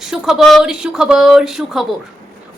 সুখবর সুখবর সুখবর।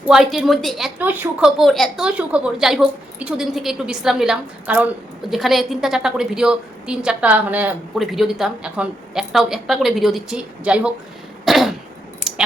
হোয়াইটের মধ্যে এত সুখবর এত সুখবর। যাই হোক, কিছুদিন থেকে একটু বিশ্রাম নিলাম, কারণ যেখানে তিনটা চারটা করে ভিডিও তিন চারটা মানে করে ভিডিও দিতাম, এখন একটাও, একটা করে ভিডিও দিচ্ছি। যাই হোক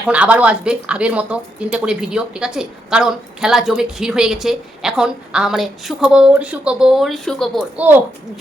এখন আবারও আসবে আগের মতো তিনটে করে ভিডিও ঠিক আছে? কারণ খেলা জমে ক্ষীর হয়ে গেছে। এখন মানে সুখবর সুখবর সুখবর। ও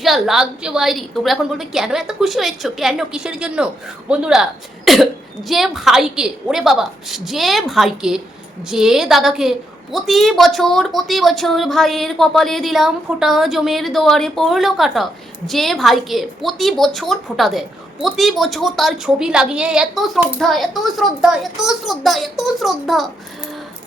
যা লাগছে বাইরি। তোমরা এখন বলবে, কেন এত খুশি হয়েছ? কেন? কিসের জন্য? বন্ধুরা, যে ভাইকে, ওরে বাবা, যে ভাইকে, যে দাদাকে প্রতি বছর প্রতি বছর ভাইয়ের কপালে দিলাম ফোঁটা, জমের দোয়ারে পড়ল কাটা। যে ভাইকে প্রতি বছর ফোঁটা দেয়, প্রতি বছর তার ছবি লাগিয়ে এত শ্রদ্ধা এত শ্রদ্ধা এত শ্রদ্ধা এত শ্রদ্ধা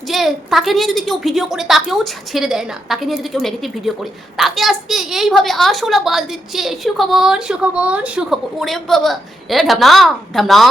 যে তাকে নিয়ে যদি কেউ ভিডিও করে, তাকেও ছেড়ে দেয় না। তাকে নিয়ে যদি কেউ নেগেটিভ ভিডিও করে, তাকে আজকে এইভাবে আসলা বাজ দিচ্ছে। সুখবর সুখবর সুখবর। ওরে বাবা। এ ঢ্যামনা ঢ্যামনা,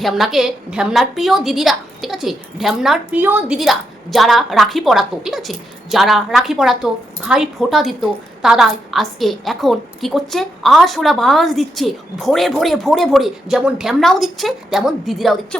ঢ্যামনাকে, ঢ্যামনার প্রিয় দিদিরা, ঠিক আছে? ঢ্যামনার প্রিয় দিদিরা যারা রাখি পড়াতো ঠিক আছে? যারা রাখি পড়াতো ভাই ফোঁটা দিত, তারাই আজকে এখন কি করছে? আসলা বাজ দিচ্ছে, ভোরে ভোরে ভোরে ভোরে। যেমন ঢ্যামনাও দিচ্ছে, তেমন দিদিরাও দিচ্ছে।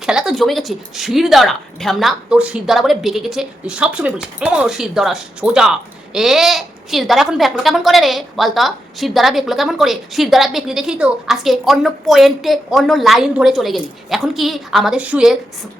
খেলা তো জমে গেছে। শিরদাঁড়া। ঢ্যামনা তোর শিরদাঁড়া বলে বেঁকে গেছে। তুই সবসময় বলিস, ও, শিরদাঁড়া সোজা। এ শিরদাঁড়া এখন বেকলো কেমন করে রে? বলতো, শিরদারা বেকলো কেমন করে? শিরদারা বেকলি দেখি তো আজকে অন্য পয়েন্টে অন্য লাইন ধরে চলে গেলি। এখন কি আমাদের শুয়ের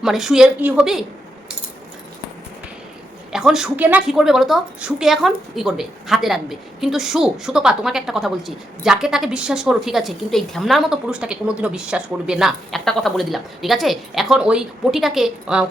মানে শুয়ের ই হবে? এখন শুকে না কি করবে বলো তো শুকে এখন ই করবে, হাতে রাখবে। কিন্তু সু, সুতপা, তোমাকে একটা কথা বলছি। যাকে তাকে বিশ্বাস করো, ঠিক আছে? কিন্তু এই ঢ্যামনার মতো পুরুষটাকে কোনোদিনও বিশ্বাস করবে না। একটা কথা বলে দিলাম, ঠিক আছে? এখন ওই পটিটাকে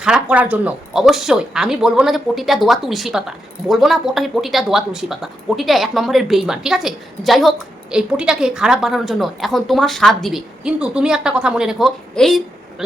খারাপ করার জন্য অবশ্যই আমি বলব না যে পটিটা দোয়া তুলসী পাতা। বলব না পোটা পটিটা দোয়া তুলসী পাতা। পটিটা এক নম্বরের বেইমান, ঠিক আছে? যাই হোক, এই পটিটাকে খারাপ বানানোর জন্য এখন তোমার সাথ দিবে। কিন্তু তুমি একটা কথা মনে রেখো, এই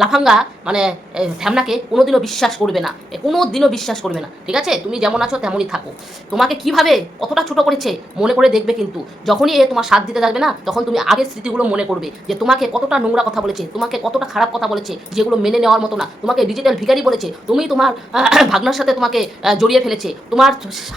লাফাঙ্গা মানে এ, ঢ্যামনাকে কোনোদিনও বিশ্বাস করবে না। কোনো দিনও বিশ্বাস করবে না ঠিক আছে? তুমি যেমন আছো তেমনই থাকো। তোমাকে কীভাবে কতটা ছোট করেছে মনে করে দেখবে কিন্তু যখনই এ তোমার সাথ দিতে থাকবে না তখন তুমি আগের স্মৃতিগুলো মনে করবে যে তোমাকে কতটা নোংরা কথা বলেছে তোমাকে কতটা খারাপ কথা বলেছে যেগুলো মেনে নেওয়ার মতো না। তোমাকে ডিজিটাল ভিখারি বলেছে তুমি তোমার ভাগনার সাথে তোমাকে জড়িয়ে ফেলেছে তোমার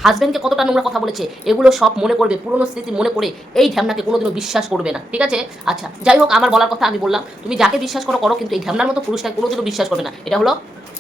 হাজব্যান্ডকে কতটা নোংরা কথা বলেছে এগুলো সব মনে করবে পুরনো স্মৃতি মনে করে এই ঢ্যামনাকে কোনোদিনও বিশ্বাস করবে না ঠিক আছে? আচ্ছা যাই হোক আমার বলার কথা আমি বললাম। তুমি যাকে বিশ্বাস করো করো কিন্তু এই ঢ্যামনার মতো পুরুষটাকে কোনোদিনও বিশ্বাস করবে না। এটা হলো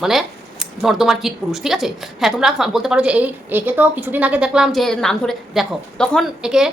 মানে নর্দমার কীট পুরুষ, ঠিক আছে? হ্যাঁ তোমরা বলতে পারো যে এই একে তো কিছুদিন আগে দেখলাম যে নাম ধরে, দেখো, তখন একে,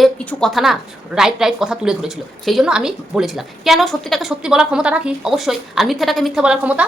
এ কিছু কথা না রাইট রাইট কথা তুলে ধরেছিল। সেই জন্য আমি বলেছিলাম, কেন সত্যিটাকে সত্যি বলার ক্ষমতা রাখি? অবশ্যই, আর মিথ্যাটাকে মিথ্যা বলার ক্ষমতা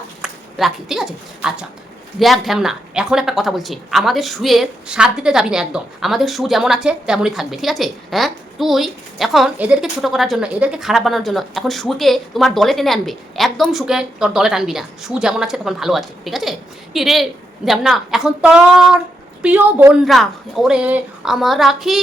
রাখি, ঠিক আছে? আচ্ছা দেখ ঢ্যামনা, এখন একটা কথা বলছি, আমাদের শুয়ের সাথ দিতে যাবি না একদম। আমাদের শু যেমন আছে, তেমনই থাকবে, ঠিক আছে? হ্যাঁ? তুই এখন এদেরকে ছোট করার জন্য, এদেরকে খারাপ বানানোর জন্য এখন শুকে তোমার দলে টেনে আনবে। একদম শুকে তোর দলে টানবি না। শু যেমন আছে তখন ভালো আছে, ঠিক আছে? কি রে যেমন ঢ্যামনা এখন তোর প্রিয় বোনরা, ওরে আমার রাখি,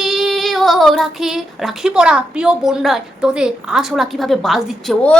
ও রাখি রাখি পড়া প্রিয় বোনরা তোদের আসলা কীভাবে বাস দিচ্ছে? ও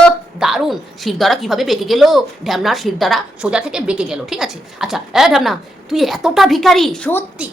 দারুণ। শিরদারা কীভাবে বেঁকে গেল? ঢ্যামনার শিরদারা সোজা থেকে বেঁকে গেল, ঠিক আছে? আচ্ছা এ ঢ্যামনা তুই এতটা ভিখারি, সত্যি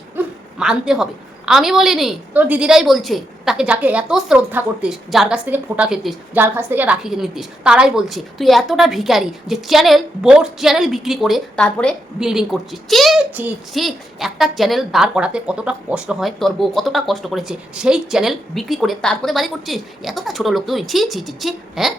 মানতে হবে। আমি বলিনি, তোর দিদিরাই বলছে, তাকে যাকে এত শ্রদ্ধা করতিস, যার কাছ থেকে ফোটা খেতিস, যার কাছ থেকে রাখি নিতিস, তারাই বলছে, তুই এতটা ভিখারি যে চ্যানেল বোর্ড চ্যানেল বিক্রি করে তারপরে বিল্ডিং করছিস। চি চি চি একটা চ্যানেল দাঁড় করাতে কতটা কষ্ট হয়, তোর বউ কতটা কষ্ট করেছে, সেই চ্যানেল বিক্রি করে তারপরে বাড়ি করছিস? এতটা ছোট লোক তুই ছি ছি ছি হ্যাঁ?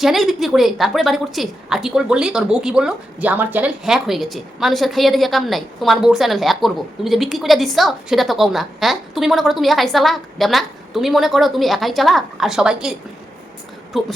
চ্যানেল বিক্রি করে তারপরে বাড়ি করছিস? আর কি করে বললি? তোর বউ কি বলল? যে আমার চ্যানেল হ্যাক হয়ে গেছে। মানুষের খাইয়ে দেখে কাম নাই। তোমার বউর চ্যানেল হ্যাক করব। তুমি যে বিক্রি করে দিচ্ছ, সেটা তো কও না। হ্যাঁ? তুমি মনে করো তুমি একাই চালাক দেব না তুমি মনে করো তুমি একাই চালাক, আর সবাইকে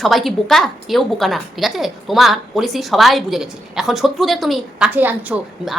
সবাই কি বোকা? কেউ বোকা না, ঠিক আছে? তোমার পলিসি সবাই বুঝে গেছে। এখন শত্রুদের তুমি কাছে আনছো,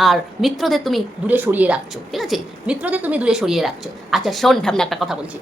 আর মিত্রদের তুমি দূরে সরিয়ে রাখছো, ঠিক আছে? মিত্রদের তুমি দূরে সরিয়ে রাখছো। আচ্ছা শোন ঢামনা একটা কথা বলছি।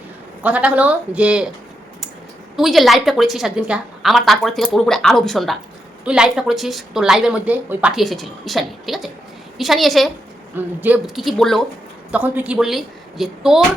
কথাটা হলো যে তুই যে লাইভটা করেছিস একদিনকা, আমার তারপরে থেকে তোর উপরে আরও ভীষণ রাগ। তুই লাইভটা করেছিস, তোর লাইভের মধ্যে ওই পাঠি এসেছিল, ঈশানি, ঠিক আছে? ঈশানি এসে যে কী কী বলল, তখন তুই কি বললি? যে তোর,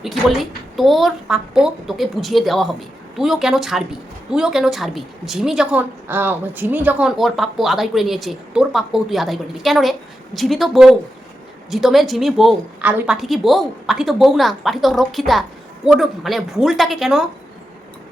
তুই কি বললি? তোর প্রাপ্য তোকে বুঝিয়ে দেওয়া হবে। তুইও কেন ছাড়বি? তুইও কেন ছাড়বি? ঝিমি যখন ঝিমি যখন ওর প্রাপ্য আদায় করে নিয়েছে, তোর প্রাপ্যও তুই আদায় করে নিবি। কেন রে? ঝিমি তো বউ। জিতমের জিমি বউ। আর ওই পাঠি কি বউ? পাঠি তো বউ না, পাঠি তো রক্ষিতা। কোড মানে ভুলটাকে কেন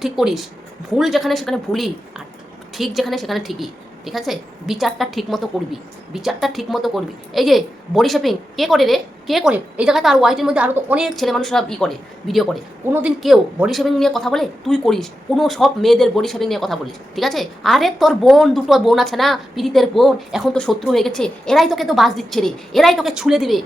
ঠিক করিস? ভুল যেখানে সেখানে ভুলই আর ঠিক যেখানে সেখানে ঠিকই। ঠিক আছে? বিচারটা ঠিক মতো করবি। বিচারটা ঠিক মতো করবি। এই যে, বডি শেপিং, কে করে রে? কে করে? এই জায়গাতে আর ওয়াইটের মধ্যে আরও তো অনেক ছেলে মানুষরা ই করে ভিডিও করে। কোনো দিন কেউ বডি শেপিং নিয়ে কথা বলে, তুই করিস। কোনো সব মেয়েদের বডি শেপিং নিয়ে কথা বলিস, ঠিক আছে? আরে তোর বোন, দুটো বোন আছে না? পীড়িতের বোন, এখন তো শত্রু হয়ে গেছে। এরাই তোকে তো বাস দিচ্ছে রে। এরাই তোকে ছুলে দিবে।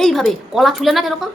এইভাবে কলা ছুলে না যেরকম?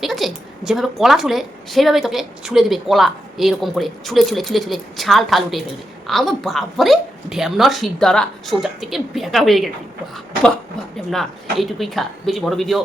ঠিক আছে? যেভাবে কলা ছুলে সেইভাবে তোকে ছুলে দেবে কলা। এইরকম করে ছুলে ছুলে ছুলে ছুলে ছাল ঠাল উঠে ফেলবে। আমার বাপরে ঢ্যামনার দ্বারা সোজা থেকে বেকা হয়ে গেছে। বাহ বাহ এইটুকুই খা। বেশি বড় ভিডিও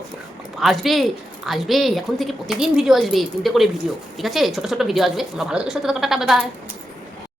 আসবে আসবে। এখন থেকে প্রতিদিন ভিডিও আসবে, তিনটে করে ভিডিও ঠিক আছে? ছোটো ছোটো ভিডিও আসবে। তোমরা ভালো থেকে সাথে টাটা বাই বাই